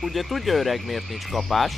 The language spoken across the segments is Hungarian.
Ugye tudja öreg, miért nincs kapás?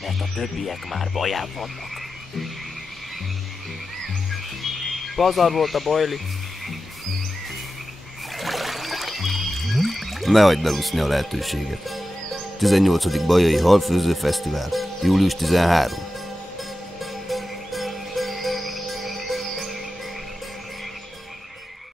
Mert a többiek már baján vannak. Pazar volt a bajli. Ne hagyd elúszni a lehetőséget. 18. Bajai Halfőző Fesztivál. Július 13.